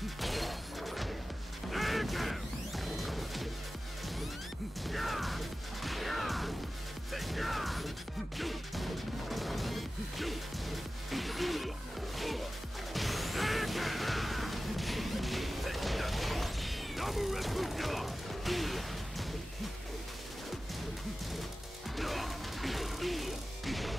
Number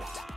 it.